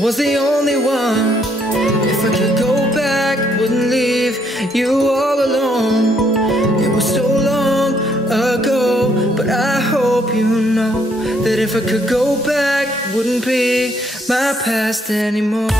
was the only one. If I could go back, wouldn't leave you all alone. It was so long ago, but I hope you know that if I could go back, wouldn't be my past anymore.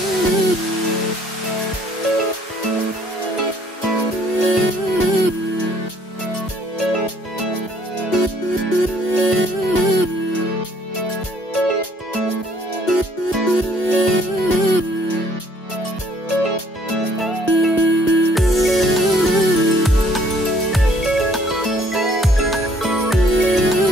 I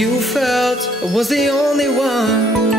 you felt I was the only one.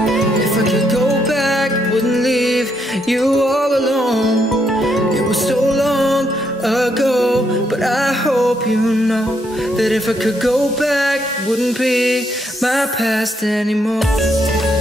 If I could go back, wouldn't leave you all alone. It was so long ago, but I hope you know that if I could go back, wouldn't be my past anymore.